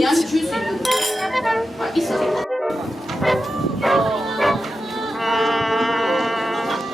얘한테 줄 수 있는 거. 아.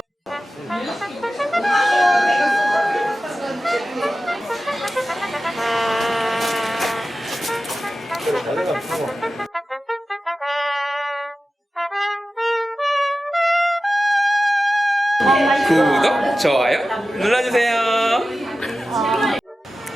구독, 좋아요 눌러주세요.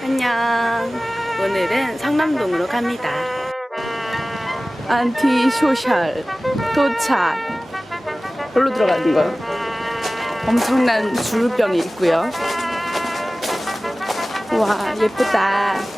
안녕. 오늘은 상남동으로 갑니다. 안티소셜 도착. 뭘로 들어가는 거요? 엄청난 주류병이 있고요. 와 예쁘다.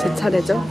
제 차례죠.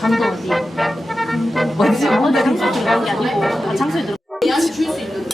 장도 어디? 어디지? 어디 장소 들어간 게 아니고 장소에 들어. 얘한테 줄수 있는 거.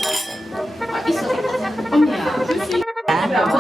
아, 있어. 언니야. 줄수 있는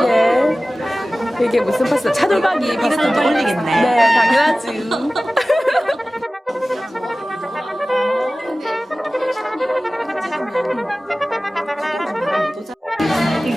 네. 이게 무슨 파스타? 차돌박이 이것도 파스타. 떠올리겠네. 네, 당연하지.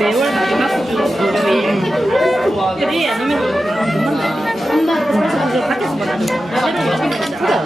매월 마지막 주 월요일. 그래 아니면 엄마 그래서 밖에서 거. 새로운 거 생겼잖아.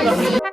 어,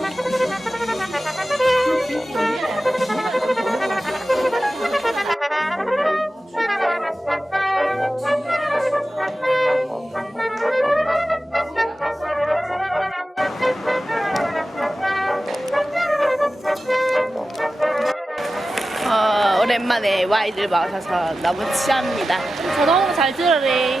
오랜만에 와이들 마셔서 너무 취합니다. 저 너무 잘 들어래.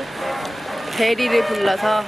대리를 불러서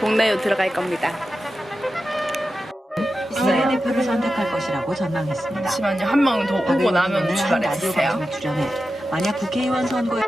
동네로 들어갈 겁니다. 이스라엘 대표를 선택할 것이라고 전망했습니다. 잠시만요. 한 명 더 오고 나면 출발해 주세요. 출연해 만약 국회의원 선거에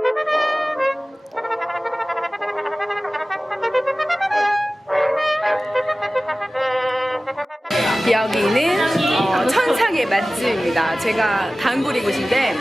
여기는 어, 천상의 맛집입니다. 제가 단골이 곳인데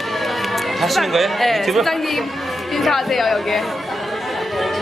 하시는 거예요? 네, 유튜브? 사장님 인사하세요 여기.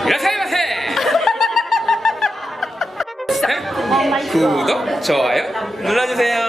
이라사이마세! 구독, 좋아요 눌러주세요.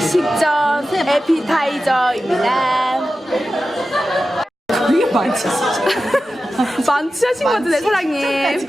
식전 에피타이저입니다. 그게 많지 진짜. 만취 하신 것 같은데 사장님.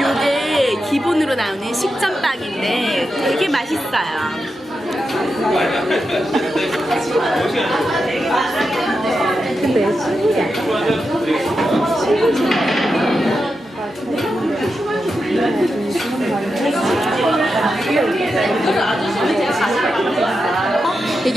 요게 기본으로 나오는 식전빵인데 되게 맛있어요.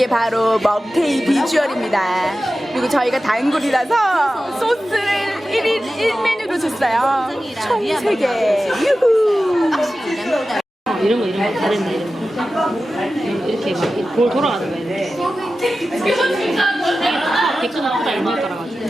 바로 먹테이 비주얼입니다. 그리고 저희가 단골이라서 소스를 1인 1메뉴로 줬어요. 총 3개. 유후. 이런 거 이런 거 다른데 이런 거. 이렇게 막돌 돌아가는 거 이렇게. 개끈 아프다 옛날 따라가지고.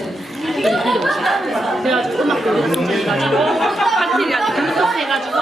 그래가지고 음악 들려가지고 파티를 아주 소스 해가지고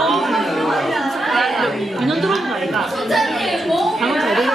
민원 들어온 거 아이가? 방금 잘 되는 거.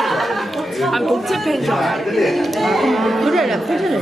아, 독채 펜션. 펜션을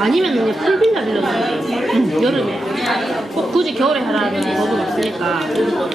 아니면 그냥 풀빌라 빌려서 여름에 꼭 굳이 겨울에 하라는 법은 없으니까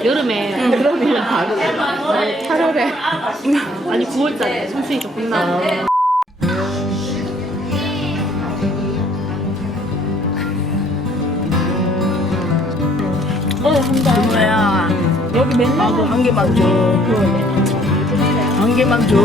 여름에 그러면 바로 8월에. 아니 9월달에 손수이 조금 나 뭐야. 여기 맨날 나도 한 개만 줘. 한 개만 줘.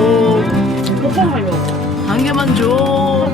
먹방하려고 한 개만 줘.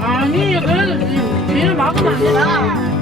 아니 그래도 얘를 막으면 안 되나?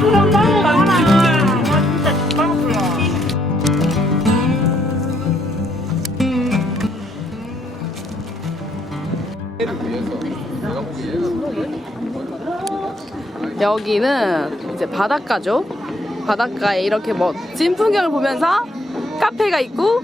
그럼 막으라. 아 진짜 막아불라. 여기는 이제 바닷가죠. 바닷가에 이렇게 멋진 풍경을 보면서 카페가 있고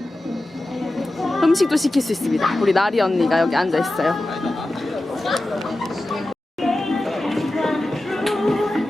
음식도 시킬 수 있습니다. 우리 나리 언니가 여기 앉아 있어요.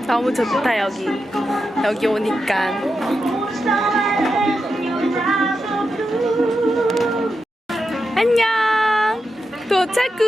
너무 좋다 여기. 여기 오니까. 안녕. 도착구.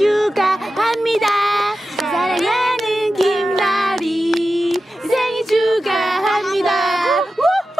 축하합니다. 생일 축하합니다. 사랑하는 김나리 생일 축하합니다. 우후.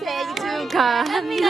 생일 축하합니다.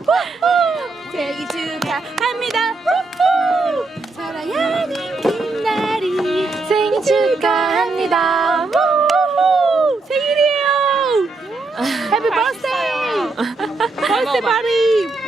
우후. 생일 축하합니다. 우후. 사랑하는 김나리 생일 축하합니다. 우후. 생일이에요. 해피 버스데이. 버스데이 파티.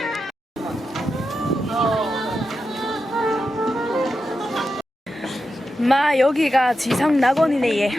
마 여기가 지상 낙원이네 얘.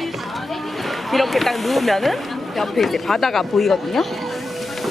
이렇게 딱 누우면은 옆에 이제 바다가 보이거든요.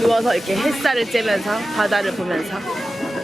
누워서 이렇게 햇살을 쬐면서 바다를 보면서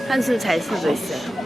한숨 잘 수도 있어요.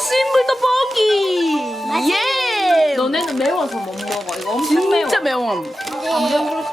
심불 떡볶이! 예! 너네는 매워서 못 먹어. 이거 엄청 매워. 진짜 매워.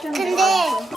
근데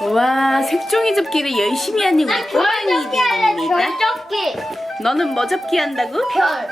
와 색종이 접기를 열심히 하는 우리 꼬맹이들입니다. 별접기 너는 뭐 접기 한다고? 별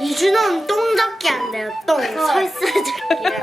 이준호는 똥 접기 안 돼요 똥 설사 접기를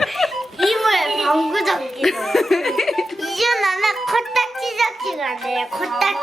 이모의 방구 접기를 이준호는 코딱지 접기가 안 돼요 코딱지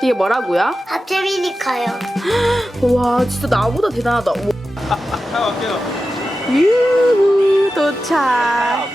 이게 뭐라고요? 하체미니카요 와 진짜 나보다 대단하다. 유후 도착.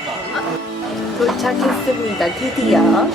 도착했습니다 드디어. 어,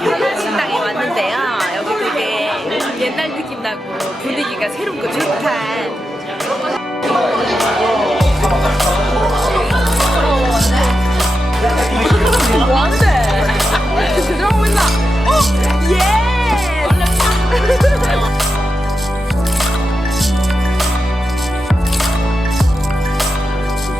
현안 식당에 왔는데요. 여기 되게 옛날 느낌 나고 분위기가 새롭고 좋다. 뭐하는데? 하고 있나? 어? 예!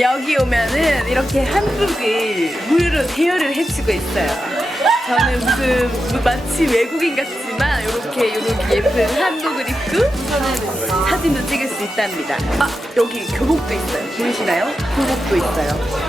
여기 오면은 이렇게 한국을 무료로 대여를 해주고 있어요. 저는 무슨 마치 외국인 같지만 이렇게 이렇게 예쁜 한복을 입고 사진도 찍을 수 있답니다. 아 여기 교복도 있어요. 보이시나요? 교복도 있어요.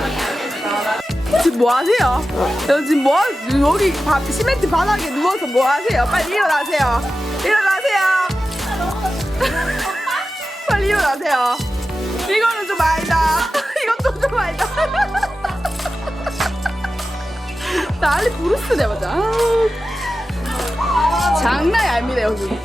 지금 뭐 하세요? 여 지금 뭐 하- 여기 바, 시멘트 바닥에 누워서 뭐 하세요? 빨리 일어나세요. 일어나세요. 빨리 일어나세요. 이거는 좀 아니다. 이것도 좀 아니다. 난리 부르스네 맞아. 장난이 아닙니다 여기.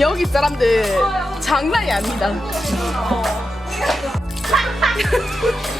여기 사람들 장난이 아닙니다.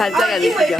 거울에서 단장가 느끼려.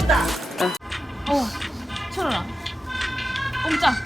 철아라. 꼼짝.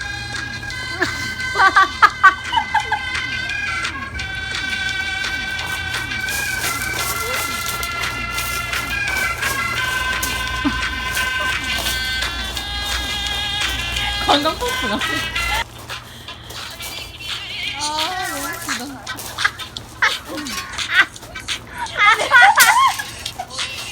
관광 코스가.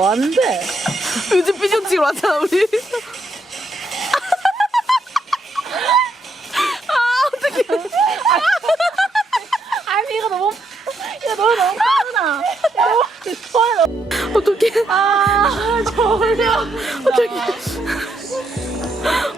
뭐 하는데? 요즘 삐죽 찍으러 왔잖아 우리. 아 어떡해. 아니 이거 너무 이거 너무 너무 빠르다. 어떡해. 아 저려. 어떡해.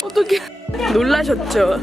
어떡해. 놀라셨죠?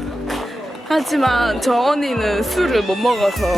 하지만 정언니는 술을 못 먹어서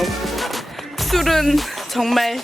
술은 정말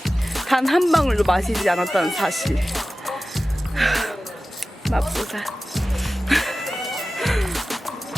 단 한 방울도 마시지 않았다는 사실. 맙소사.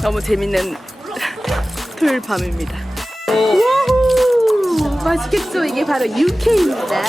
너무 재밌는 토요일 밤입니다. 와우! 맛있겠죠? 이게 바로 육회입니다.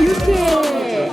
육회.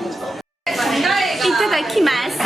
이타다키마스.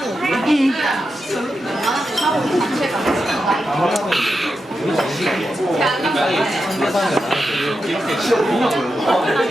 육회 육회.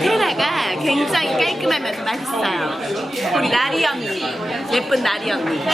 테라가 굉장히 깔끔하면서 맛있어요. 우리 나리 언니, 예쁜 나리 언니.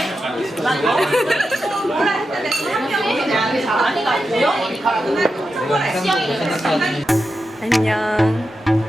안녕.